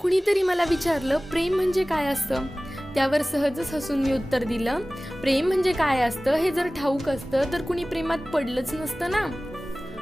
कुणीतरी मला विचारलं प्रेम म्हणजे काय असतं? त्यावर सहजच हसून मी उत्तर दिलं प्रेम म्हणजे काय असतं हे जर ठाऊक असतं तर कुणी प्रेमात पडलंच नसतं ना?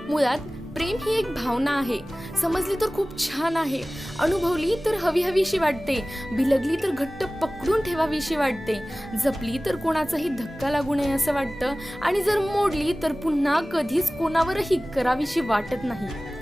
मुळात प्रेम ही एक भावना आहे. समजली तर खूप छान आहे. अनुभवली तर हवी हवीशी वाटते. बिलगली तर घट्ट पकडून ठेवावीशी वाटते. जपली तर कोणाचाही धक्का लागू नये असं वाटतं. आणि जर मोडली तर पुन्हा कधीच कोणावरही करावीशी वाटत नाही.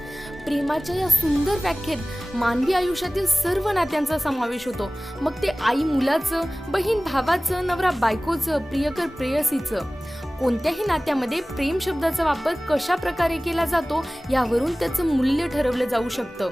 प्रेमाच्या या सुंदर व्याख्येत मानवी आयुष्यातील सर्व नात्यांचा समावेश होतो. मग ते आई मुलाचं बहीण भावाचं नवरा बायकोचं प्रियकर प्रेयसीचं. कोणत्याही नात्यामध्ये प्रेम शब्दाचा वापर कशा प्रकारे केला जातो यावरून त्याचं मूल्य ठरवलं जाऊ शकतं.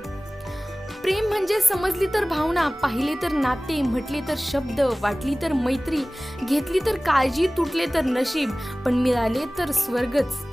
प्रेम म्हणजे समजली तर भावना पाहिले तर नाते म्हटले तर शब्द वाटली तर मैत्री घेतली तर काळजी तुटले तर नशीब पण मिळाले तर स्वर्गच.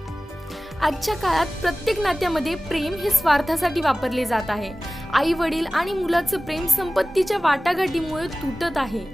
आजच्या काळात प्रत्येक नात्यामध्ये प्रेम हे स्वार्थासाठी वापरले जात आहे. आई वडील आणि मुलाचं प्रेम संपत्तीच्या वाटाघाटीमुळे तुटत आहे.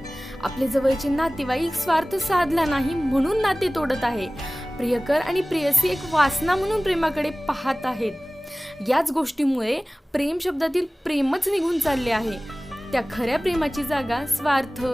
आपले जवळचे नातेवाईक स्वार्थ साधला नाही म्हणून नाते तोडत आहे. प्रियकर आणि प्रेयसी एक वासना म्हणून प्रेमाकडे पाहत आहेत. याच गोष्टीमुळे प्रेम शब्दातील प्रेमच निघून चालले आहे. त्या खऱ्या प्रेमाची जागा स्वार्थ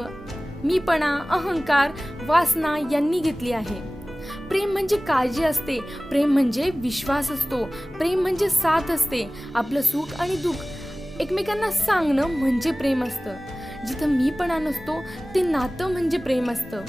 मीपणा अहंकार वासना यांनी घेतली आहे. प्रेम म्हणजे काळजी असते प्रेम म्हणजे विश्वास असतो प्रेम म्हणजे साथ असते आपलं सुख आणि दुःख एकमेकांना सांगणं म्हणजे प्रेम असतं. जिथं मीपणा नसतो ते नातं म्हणजे प्रेम असतं.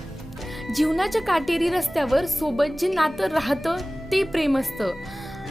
जीवनाच्या काटेरी रस्त्यावर सोबत जे नातं राहतं ते प्रेम असतं.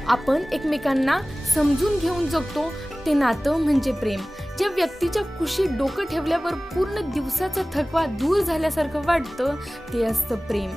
आपण एकमेकांना समजून घेऊन जगतो ते नातं म्हणजे प्रेम. ज्या व्यक्तीच्या कुशीत डोकं ठेवल्यावर पूर्ण दिवसाचा थकवा दूर झाल्यासारखं वाटतं ते असतं प्रेम.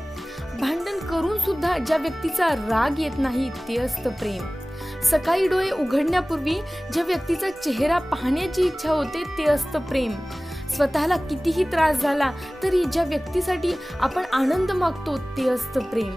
भांडण करून सुद्धा ज्या व्यक्तीचा राग येत नाही ते असतं प्रेम. सकाळी डोळे उघडण्यापूर्वी ज्या व्यक्तीचा चेहरा पाहण्याची इच्छा होते ते असतं प्रेम. स्वतःला कितीही त्रास झाला तरी ज्या व्यक्तीसाठी आपण आनंद मागतो ते असतं प्रेम.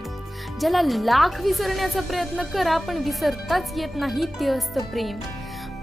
ज्याला लाख विसरण्याचा प्रयत्न करा पण विसरताच येत नाही ते असतं प्रेम.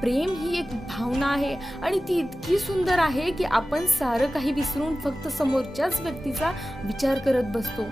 प्रेम ही एक भावना आहे आणि ती इतकी सुंदर आहे की आपण सारं काही विसरून फक्त समोरच्याच व्यक्तीचा विचार करत बसतो.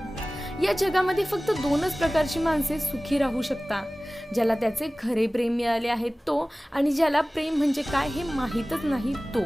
या जगामध्ये फक्त दोनच प्रकारची माणसे सुखी राहू शकता ज्याला त्याचे खरे प्रेम मिळाले आहे तो आणि ज्याला प्रेम म्हणजे काय हे माहीतच नाही तो.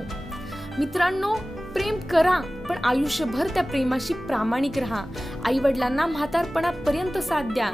मित्रांनो प्रेम करा पण आयुष्यभर त्या प्रेमाशी प्रामाणिक राहा. आई वडिलांना म्हातारपणापर्यंत साथ द्या.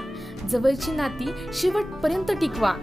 जवळची नाती शेवटपर्यंत टिकवा.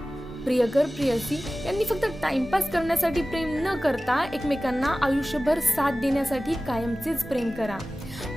प्रियकर प्रियसी यांनी फक्त टाइमपास करण्यासाठी प्रेम न करता एकमेकांना आयुष्यभर साथ देण्यासाठी कायमचेच प्रेम करा.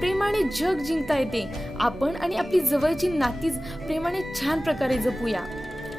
प्रेमाने जग जिंकता येते. आपण आणि आपली जवळची नातीच प्रेमाने छान प्रकारे जपूया.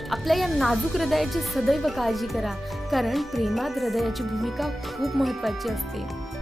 आपल्या या नाजूक हृदयाची सदैव काळजी करा कारण प्रेमात हृदयाची भूमिका खूप महत्वाची असते.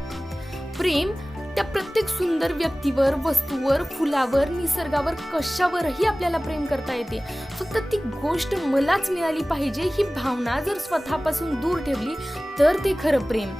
प्रेम त्या प्रत्येक सुंदर व्यक्तीवर वस्तूवर फुलावर निसर्गावर कशावरही आपल्याला प्रेम करता येते. फक्त ती गोष्ट मलाच मिळाली पाहिजे ही भावना जर स्वतःपासून दूर ठेवली तर ते खरं प्रेम.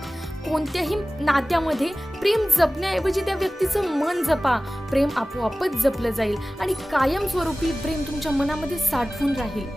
कोणत्याही नात्यामध्ये प्रेम जपण्याऐवजी त्या व्यक्तीचं मन जपा. प्रेम आपोआपच जपलं जाईल आणि कायमस्वरूपी प्रेम तुमच्या मनामध्ये साठवून राहील.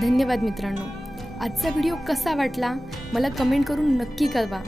धन्यवाद मित्रांनो. आजचा व्हिडिओ कसा वाटला मला कमेंट करून नक्की कळवा.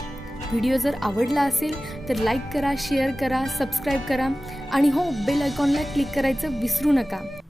व्हिडिओ जर आवडला असेल तर लाईक करा शेअर करा सबस्क्राईब करा. आणि हो बेल आयकॉनला क्लिक करायचं विसरू नका.